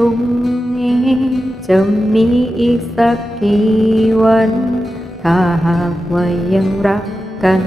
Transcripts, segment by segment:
พรุ่งนี้จะมีอีกสักกี่วัน ถ้าหากว่ายังรักกัน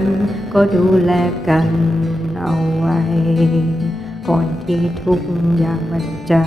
ก็ดูแลกันเอาไว้ ก่อนที่ทุกอย่างมันจะ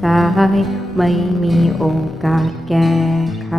สายไม่มีโอกาสแก้ไข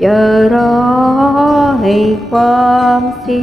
อย่ารอให้ความเสี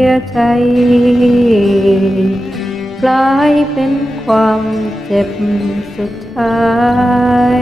ยใจ กลายเป็นความเจ็บสุดท้า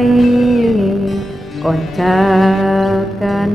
ย ก่อนจากกัน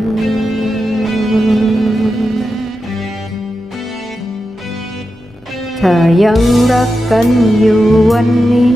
ถ้ายังรักกันอยู่วันนี้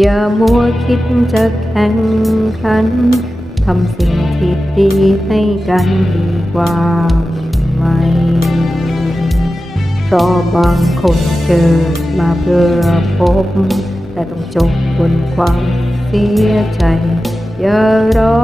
อย่ามัวคิดจะแข่งขันทำสิ่งที่ดีให้กันดีกว่าไหม ราะบางคนเกิดมาเพื่อพบ แต่ต้องจบบนความเสียใจ อย่ารอ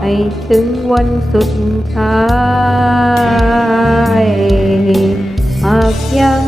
ให้ถึงวันสุดท้ายหากยัง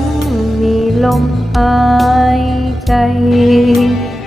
มีลมหายใจ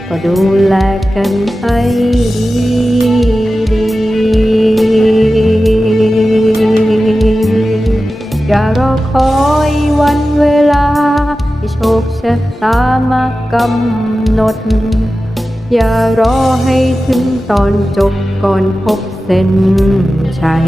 ก็ดูแลกันให้ กำหนด อย่ารอให้ถึงตอนจบก่อนพบเส้นชัย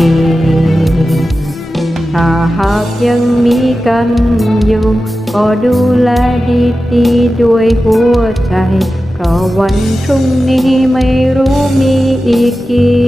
ถ้าหากยังมีกันอยู่ ก็ดูแลดีๆด้วยหัวใจเพราะวันพรุ่งนี้ไม่รู้มีอีกกี่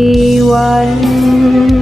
วัน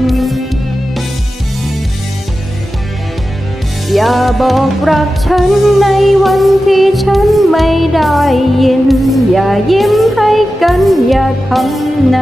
อย่าบอกรักฉันในวันที่ฉันไม่ได้ยิน อย่ายิ้มให้กัน อย่าทำใน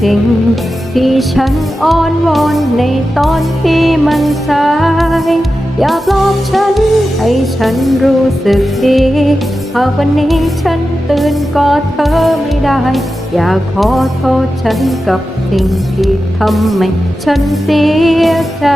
สิ่ง ที่ฉันอ้อนวอนในตอนที่มันสาย อย่าปลอบฉันให้ฉันรู้สึกดี หากวันนี้ฉันตื่นกอดเธอไม่ได้ อย่าขอโทษฉันกับสิ่งที่ทำให้ฉันเสียใจ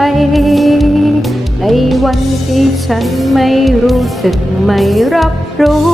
วันที่ฉันไม่รู้สึกไม่รับรู้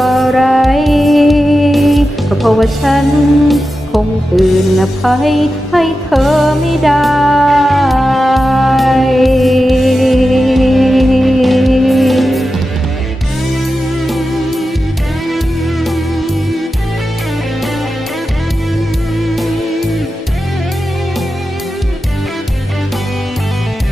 อะไร ก็เพราะว่าฉันคงตื่นอภัยให้เธอไม่ได้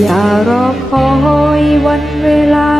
อย่ารอคอยวันเวลา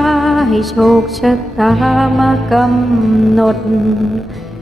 ให้โชคชะตามากำหนด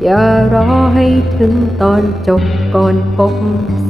อย่ารอให้ถึงตอนจบก่อนพบ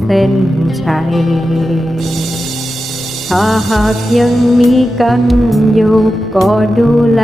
เส้นชัย ถ้าหากยังมีกันอยู่ก็ดูแล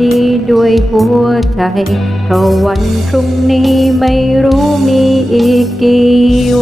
ดีๆด้วยหัวใจ เพราะวันพรุ่งนี้ไม่รู้มีอีกกี่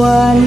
วัน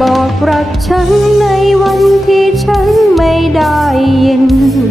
บอกรักฉันในวันที่ฉันไม่ได้ยิน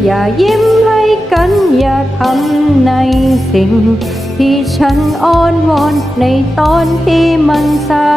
อย่ายิ้มให้กันอย่าทำในสิ่ง ที่ฉันอ้อนวอนในตอนที่มันสา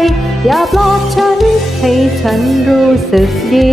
ย อย่าปลอบฉันให้ฉันรู้สึกดี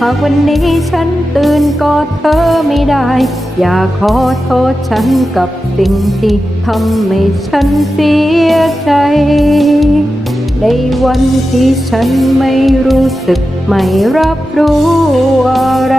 หากวันนี้ฉันตื่นกอดเธอไม่ได้ อย่าขอโทษฉันกับสิ่งที่ทำให้ฉันเสียใจ วันที่ฉันไม่รู้สึกไม่รับรู้อะไร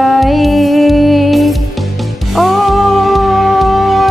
โอ้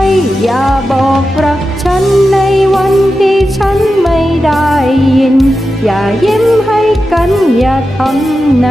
ยอย่าบอกรักฉันในวันที่ฉันไม่ได้ยิน อย่ายิ้มให้กันอย่าทำใน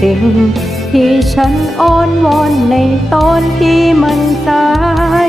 สิ่ง ที่ฉันอ้อนวอนในตอนที่มันสาย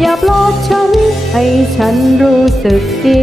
อย่าปลอบฉันให้ฉันรู้สึกดี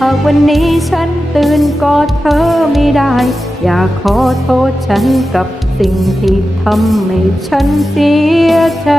หากวันนี้ฉันตื่นกอดเธอไม่ได้ อย่าขอโทษฉันกับสิ่งที่ทำให้ฉันเสียใจ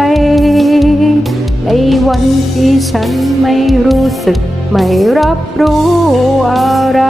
ในวันที่ฉันไม่รู้สึก ไม่รับรู้อะไร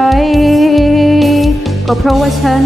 ก็เพราะว่าฉัน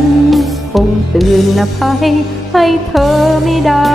คงตื่นอภัยให้เธอไม่ได้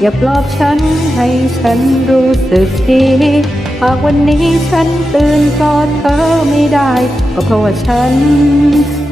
อย่าปลอบฉันให้ฉันรู้สึกดี หากวันนี้ฉันตื่นกอดเธอไม่ได้ก็เพราะว่าฉัน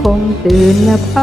คงตื่นและไป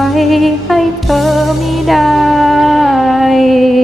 ให้เธอไม่ได้